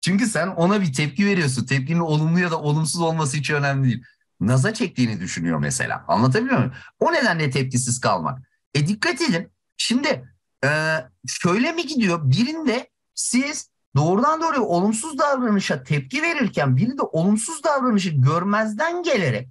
Çünkü sen ona bir tepki veriyorsun. Tepkinin olumlu ya da olumsuz olması hiç önemli değil. Naza çektiğini düşünüyor mesela. Anlatabiliyor muyum? O nedenle tepkisiz kalmak. E dikkat edin. Şimdi e, şöyle mi gidiyor? Birinde siz doğrudan doğruya olumsuz davranışa tepki verirken biri de olumsuz davranışı görmezden gelerek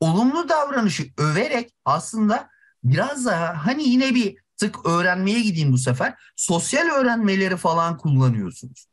olumlu davranışı överek aslında biraz daha hani yine bir tık öğrenmeye gideyim bu sefer. Sosyal öğrenmeleri falan kullanıyorsunuz.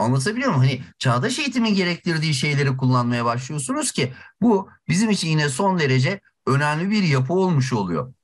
Anlatabiliyor muyum? Hani çağdaş eğitimin gerektirdiği şeyleri kullanmaya başlıyorsunuz ki bu bizim için yine son derece önemli bir yapı olmuş oluyor.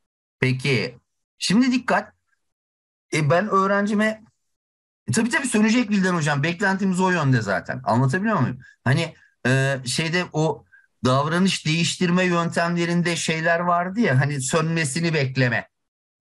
Peki şimdi dikkat. E ben öğrencime e, tabii tabii sönecek Bilden hocam. Beklentimiz o yönde zaten. Anlatabiliyor muyum? Hani e, şeyde o davranış değiştirme yöntemlerinde şeyler vardı ya hani sönmesini bekleme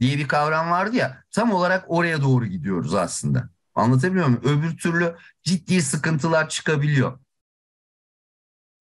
diye bir kavram vardı ya tam olarak oraya doğru gidiyoruz aslında. Anlatabiliyor muyum? Öbür türlü ciddi sıkıntılar çıkabiliyor.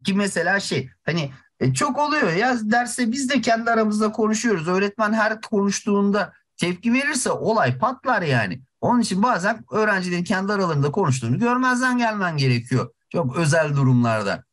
Ki mesela şey hani e, çok oluyor ya derse biz de kendi aramızda konuşuyoruz. Öğretmen her konuştuğunda tepki verirse olay patlar yani. Onun için bazen öğrencilerin kendi aralarında konuştuğunu görmezden gelmen gerekiyor. Çok özel durumlarda.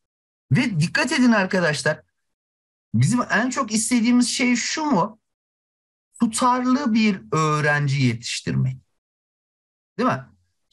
Ve dikkat edin arkadaşlar. Bizim en çok istediğimiz şey şu mu? Tutarlı bir öğrenci yetiştirmek. Değil mi?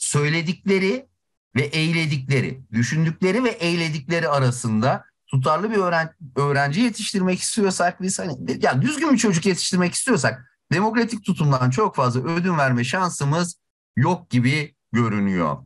Söyledikleri ve eyledikleri, düşündükleri ve eyledikleri arasında tutarlı bir öğren öğrenci yetiştirmek istiyorsak biz hani ya düzgün bir çocuk yetiştirmek istiyorsak demokratik tutumdan çok fazla ödün verme şansımız yok gibi görünüyor.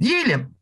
Diyelim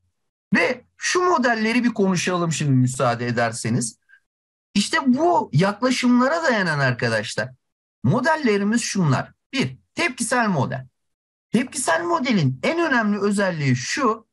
ve şu modelleri bir konuşalım şimdi müsaade ederseniz. İşte bu yaklaşımlara dayanan arkadaşlar modellerimiz şunlar. Bir, tepkisel model. Tepkisel modelin en önemli özelliği şu,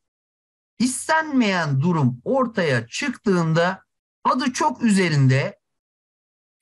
istenmeyen durum ortaya çıktığında adı çok üzerinde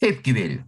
tepki veriyor.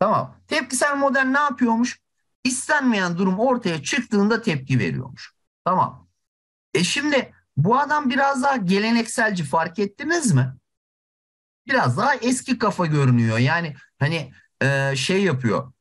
Tamam. Tepkisel model ne yapıyormuş? İstenmeyen durum ortaya çıktığında tepki veriyormuş. Tamam. E şimdi bu adam biraz daha gelenekselci fark ettiniz mi? Biraz daha eski kafa görünüyor. Yani hani e, şey yapıyor.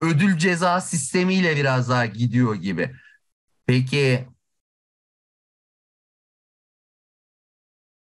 Ödül ceza sistemiyle biraz daha gidiyor gibi. Peki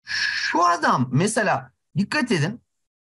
şu adam mesela dikkat edin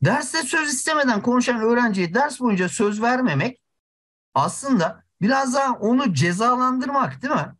derste söz istemeden konuşan öğrenciye ders boyunca söz vermemek aslında biraz daha onu cezalandırmak değil mi?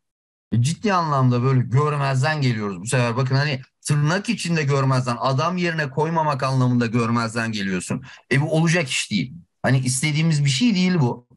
E, ciddi anlamda böyle görmezden geliyoruz bu sefer. Bakın hani tırnak içinde görmezden adam yerine koymamak anlamında görmezden geliyorsun. E bu olacak iş değil. Hani istediğimiz bir şey değil bu.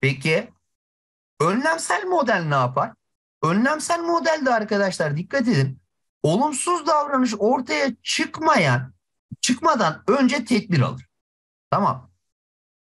Peki önlemsel model ne yapar? Önlemsel modelde arkadaşlar dikkat edin. Olumsuz davranış ortaya çıkmayan, çıkmadan önce tedbir alır. Tamam.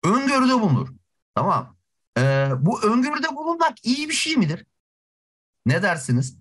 Öngörüde bulunur. Tamam. Ee, bu öngörüde bulunmak iyi bir şey midir? Ne dersiniz?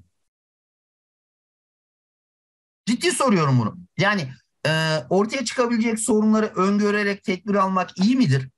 Ciddi soruyorum bunu. Yani e, ortaya çıkabilecek sorunları öngörerek tedbir almak iyi midir?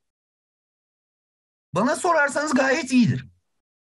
Bana sorarsanız gayet iyidir.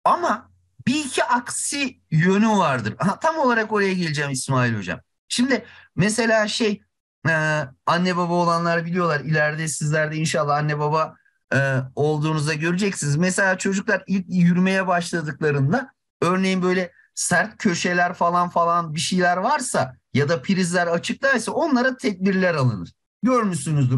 Ama bir iki aksi yönü vardır. Ha, tam olarak oraya geleceğim İsmail Hocam. Şimdi mesela şey e, anne baba olanlar biliyorlar. İleride sizler de inşallah anne baba e, olduğunuzda göreceksiniz. Mesela çocuklar ilk yürümeye başladıklarında örneğin böyle sert köşeler falan falan bir şeyler varsa ya da prizler açıktaysa onlara tedbirler alınır. Görmüşsünüzdür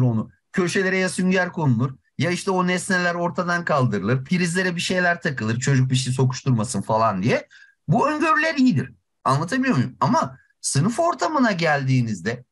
onu. Köşelere ya sünger konulur ya işte o nesneler ortadan kaldırılır. Prizlere bir şeyler takılır. Çocuk bir şey sokuşturmasın falan diye. Bu öngörüler iyidir. Anlatabiliyor muyum? Ama sınıf ortamına geldiğinizde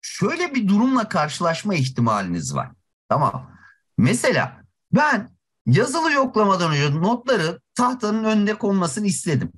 şöyle bir durumla karşılaşma ihtimaliniz var. Tamam. Mesela ben yazılı yoklamadan önce notları tahtanın önünde konmasını istedim.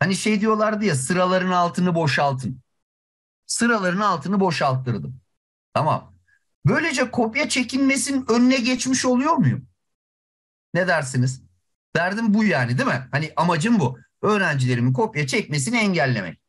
Hani şey diyorlardı ya sıraların altını boşaltın. Sıraların altını boşalttırdım. Tamam. Böylece kopya çekinmesinin önüne geçmiş oluyor muyum? Ne dersiniz? Derdim bu yani değil mi? Hani amacım bu. Öğrencilerimin kopya çekmesini engellemek.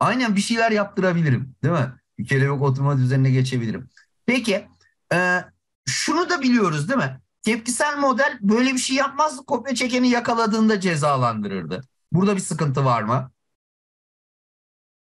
Aynen bir şeyler yaptırabilirim değil mi? Bir kelebek oturma düzenine geçebilirim. Peki e, şunu da biliyoruz değil mi? Tepkisel model böyle bir şey yapmazdı. Kopya çekeni yakaladığında cezalandırırdı. Burada bir sıkıntı var mı?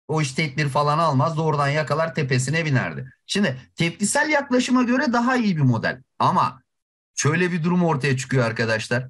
O iş tedbir falan almaz. Doğrudan yakalar tepesine binerdi. Şimdi tepkisel yaklaşıma göre daha iyi bir model. Ama şöyle bir durum ortaya çıkıyor arkadaşlar.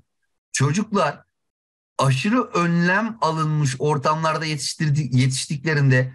Çocuklar aşırı önlem alınmış ortamlarda yetiştiklerinde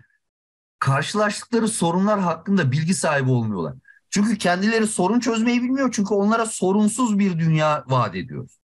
karşılaştıkları sorunlar hakkında bilgi sahibi olmuyorlar. Çünkü kendileri sorun çözmeyi bilmiyor. Çünkü onlara sorunsuz bir dünya vaat ediyoruz.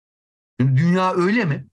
Dünya öyle mi?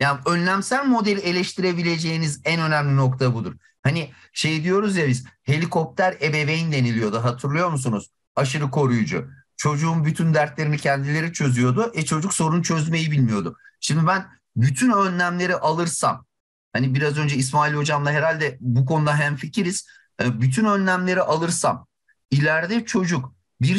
Yani önlemsel modeli eleştirebileceğiniz en önemli nokta budur. Hani şey diyoruz ya biz helikopter ebeveyn deniliyordu hatırlıyor musunuz? Aşırı koruyucu. Çocuğun bütün dertlerini kendileri çözüyordu. E çocuk sorun çözmeyi bilmiyordu. Şimdi ben bütün önlemleri alırsam hani biraz önce İsmail hocamla herhalde bu konuda hemfikiriz. E, bütün önlemleri alırsam ileride çocuk bir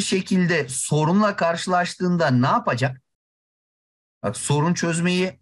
şekilde sorunla karşılaştığında ne yapacak? Bak sorun çözmeyi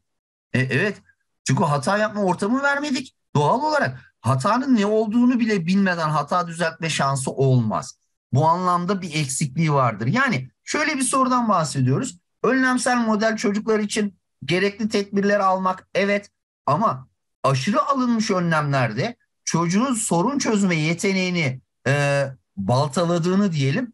e, evet çünkü hata yapma ortamı vermedik. Doğal olarak hatanın ne olduğunu bile bilmeden hata düzeltme şansı olmaz. Bu anlamda bir eksikliği vardır. Yani şöyle bir sorudan bahsediyoruz. Önlemsel model çocuklar için gerekli tedbirler almak evet ama aşırı alınmış önlemlerde çocuğun sorun çözme yeteneğini e, baltaladığını diyelim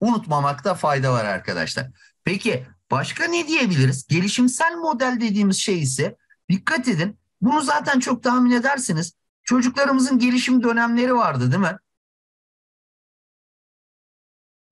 unutmamakta fayda var arkadaşlar. Peki başka ne diyebiliriz? Gelişimsel model dediğimiz şey ise dikkat edin bunu zaten çok tahmin edersiniz. Çocuklarımızın gelişim dönemleri vardı değil mi?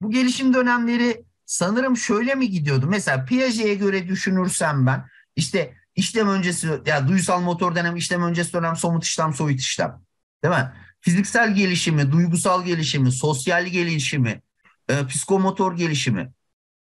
Bu gelişim dönemleri sanırım şöyle mi gidiyordu? Mesela Piaget'e göre düşünürsem ben işte işlem öncesi ya yani duysal motor dönem, işlem öncesi dönem, somut işlem, soyut işlem. Değil mi? fiziksel gelişimi, duygusal gelişimi, sosyal gelişimi, e, psikomotor gelişimi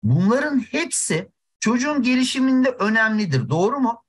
bunların hepsi çocuğun gelişiminde önemlidir. Doğru mu?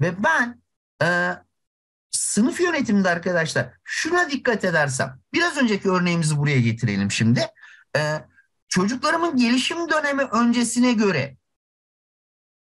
Ve ben e, sınıf yönetiminde arkadaşlar şuna dikkat edersem biraz önceki örneğimizi buraya getirelim şimdi. E, çocuklarımın gelişim dönemi öncesine göre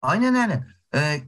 aynen aynen e,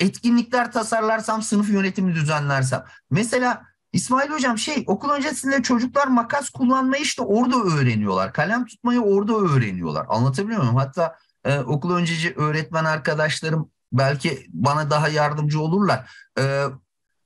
etkinlikler tasarlarsam sınıf yönetimi düzenlersem mesela İsmail Hocam şey okul öncesinde çocuklar makas kullanmayı işte orada öğreniyorlar. Kalem tutmayı orada öğreniyorlar. Anlatabiliyor muyum? Hatta e, okul öncesi öğretmen arkadaşlarım belki bana daha yardımcı olurlar. E,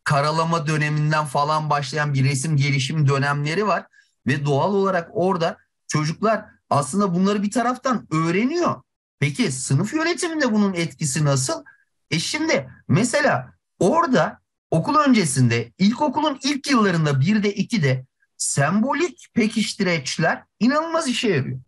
karalama döneminden falan başlayan bir resim gelişim dönemleri var. Ve doğal olarak orada çocuklar aslında bunları bir taraftan öğreniyor. Peki sınıf yönetiminde bunun etkisi nasıl? E şimdi mesela orada okul öncesinde ilkokulun ilk yıllarında 1'de 2'de sembolik pekiştireçler inanılmaz işe yarıyor.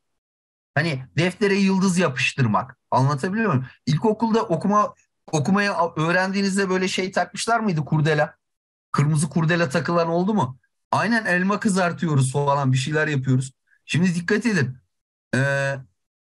Hani deftere yıldız yapıştırmak. Anlatabiliyor muyum? İlkokulda okuma okumayı öğrendiğinizde böyle şey takmışlar mıydı kurdela? Kırmızı kurdela takılan oldu mu? Aynen elma kızartıyoruz falan bir şeyler yapıyoruz. Şimdi dikkat edin. Ee,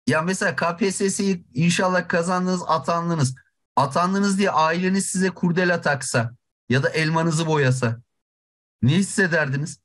ya mesela KPSS'yi inşallah kazandınız, atandınız. Atandınız diye aileniz size kurdela taksa ya da elmanızı boyasa ne hissederdiniz?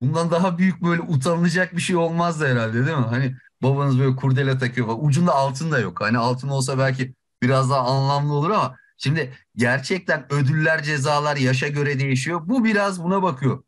Bundan daha büyük böyle utanılacak bir şey olmazdı herhalde değil mi? Hani babanız böyle kurdele takıyor falan. Ucunda altın da yok. Hani altın olsa belki biraz daha anlamlı olur ama şimdi gerçekten ödüller, cezalar yaşa göre değişiyor. Bu biraz buna bakıyor.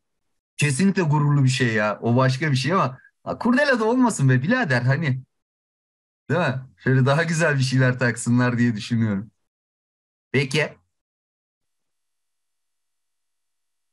Kesinlikle gururlu bir şey ya. O başka bir şey ama kurdele de olmasın be birader hani. Değil mi? Şöyle daha güzel bir şeyler taksınlar diye düşünüyorum. Peki.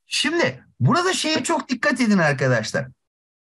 Şimdi burada şeye çok dikkat edin arkadaşlar.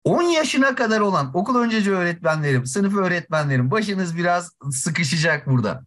10 yaşına kadar olan okul önceci öğretmenlerim, sınıf öğretmenlerim başınız biraz sıkışacak burada.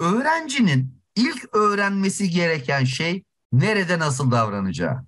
Öğrencinin ilk öğrenmesi gereken şey nerede nasıl davranacağı.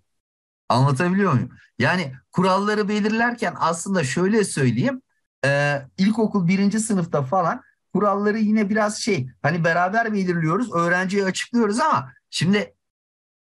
Anlatabiliyor muyum? Yani kuralları belirlerken aslında şöyle söyleyeyim. E, ilkokul birinci sınıfta falan kuralları yine biraz şey hani beraber belirliyoruz, öğrenciye açıklıyoruz ama şimdi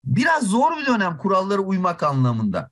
biraz zor bir dönem kurallara uymak anlamında.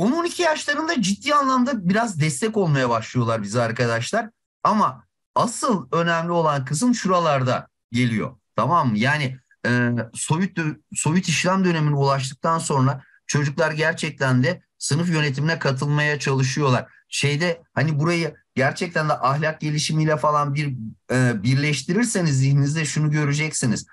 10-12 yaşlarında ciddi anlamda biraz destek olmaya başlıyorlar bize arkadaşlar. Ama asıl önemli olan kısım şuralarda geliyor. Tamam mı? Yani e, Sovyet, Sovyet işlem dönemine ulaştıktan sonra çocuklar gerçekten de sınıf yönetimine katılmaya çalışıyorlar. Şeyde hani burayı gerçekten de ahlak gelişimiyle falan bir e, birleştirirseniz zihninizde şunu göreceksiniz.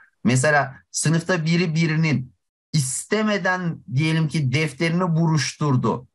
Mesela sınıfta biri birinin istemeden diyelim ki defterini buruşturdu.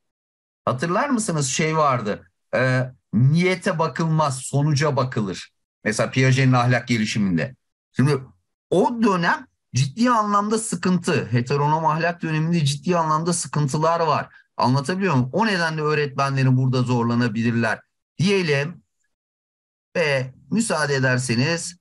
Hatırlar mısınız şey vardı. E, niyete bakılmaz, sonuca bakılır. Mesela Piaget'in ahlak gelişiminde. Şimdi o dönem ciddi anlamda sıkıntı. Heteronom ahlak döneminde ciddi anlamda sıkıntılar var. Anlatabiliyor muyum? O nedenle öğretmenlerin burada zorlanabilirler. Diyelim ve müsaade ederseniz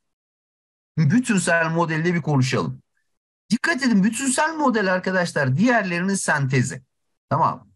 bütünsel modelde bir konuşalım. Dikkat edin bütünsel model arkadaşlar diğerlerinin sentezi. Tamam.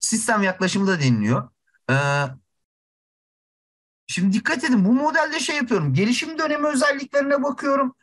Sistem yaklaşımı da deniliyor. Ee, şimdi dikkat edin bu modelde şey yapıyorum. Gelişim dönemi özelliklerine bakıyorum.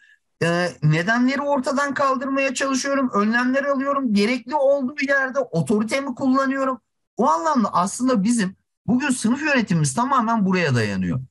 Ee, nedenleri ortadan kaldırmaya çalışıyorum. Önlemler alıyorum. Gerekli olduğu yerde otoritemi kullanıyorum. O anlamda aslında bizim bugün sınıf yönetimimiz tamamen buraya dayanıyor.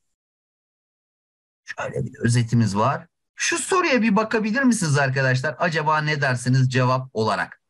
Şöyle bir özetimiz var. Şu soruya bir bakabilir misiniz arkadaşlar? Acaba ne dersiniz cevap olarak?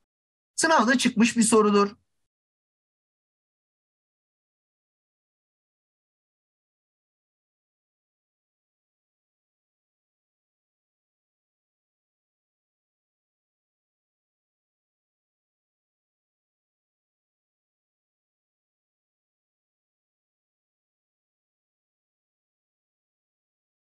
Sınavda çıkmış bir sorudur.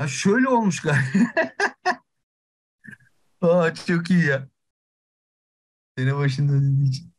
Ha şöyle olmuş galiba. Aa, çok iyi ya. Sene başında dinleyeceğim.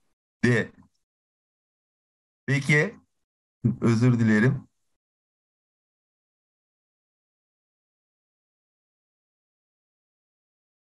De. Peki. Özür dilerim.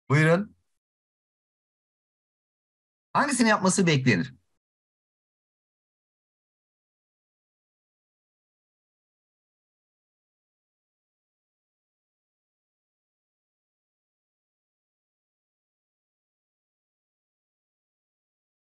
Buyurun. Hangisini yapması beklenir?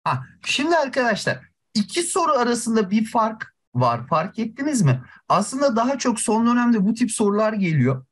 Ha, şimdi arkadaşlar iki soru arasında bir fark var. Fark ettiniz mi? Aslında daha çok son dönemde bu tip sorular geliyor.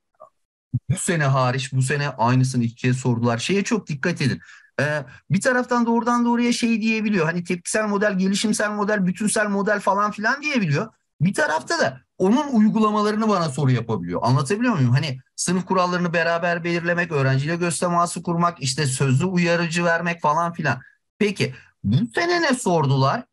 Bu sene hariç bu sene aynısını iki kez sordular. Şeye çok dikkat edin. Ee, bir taraftan doğrudan doğruya şey diyebiliyor. Hani tepkisel model, gelişimsel model, bütünsel model falan filan diyebiliyor. Bir tarafta da onun uygulamalarını bana soru yapabiliyor. Anlatabiliyor muyum? Hani sınıf kurallarını beraber belirlemek, öğrenciyle göz teması kurmak, işte sözlü uyarıcı vermek falan filan. Peki bu sene ne sordular?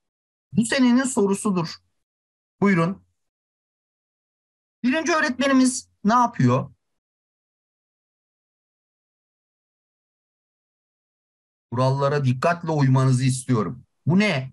Bu senenin sorusudur. Buyurun. Birinci öğretmenimiz ne yapıyor? Kurallara dikkatle uymanızı istiyorum. Bu ne?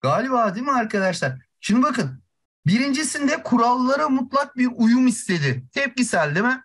Galiba değil mi arkadaşlar? Şimdi bakın. Birincisinde kurallara mutlak bir uyum istedi. Tepkisel değil mi?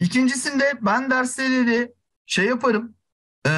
İkincisinde ben dersleri şey yaparım. E,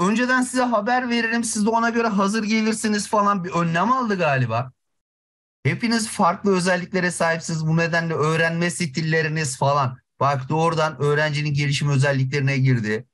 önceden size haber veririm. Siz de ona göre hazır gelirsiniz falan bir önlem aldı galiba. Hepiniz farklı özelliklere sahipsiniz. Bu nedenle öğrenme stilleriniz falan. Bak doğrudan öğrencinin gelişim özelliklerine girdi.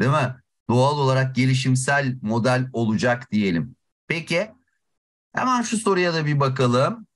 Değil mi? Doğal olarak gelişimsel model olacak diyelim. Peki hemen şu soruya da bir bakalım.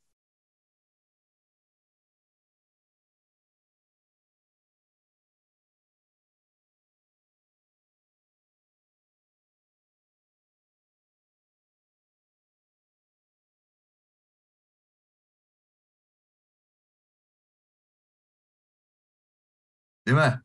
Değil mi?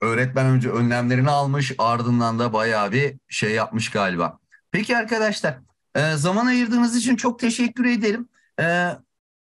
Öğretmen önce önlemlerini almış ardından da bayağı bir şey yapmış galiba. Peki arkadaşlar e, zaman ayırdığınız için çok teşekkür ederim. E,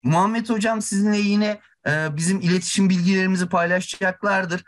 Muhammed Hocam sizinle yine e, bizim iletişim bilgilerimizi paylaşacaklardır.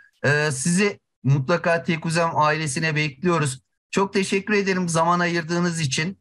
Sizi mutlaka Tekuzem ailesine bekliyoruz. Çok teşekkür ederim zaman ayırdığınız için.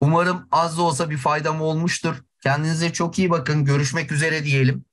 Umarım az da olsa bir faydam olmuştur. Kendinize çok iyi bakın. Görüşmek üzere diyelim.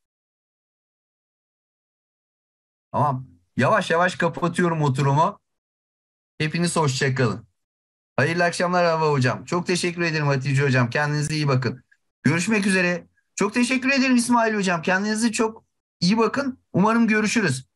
Tamam. Yavaş yavaş kapatıyorum oturumu. Hepiniz hoşçakalın. Hayırlı akşamlar Hava Hocam. Çok teşekkür ederim Hatice Hocam. Kendinize iyi bakın. Görüşmek üzere. Çok teşekkür ederim İsmail Hocam. Kendinize çok iyi bakın. Umarım görüşürüz.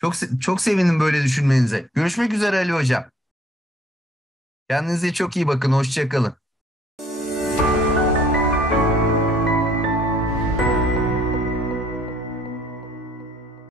Çok çok sevindim böyle düşünmenize. Görüşmek üzere Ali Hocam. Kendinize çok iyi bakın. Hoşçakalın.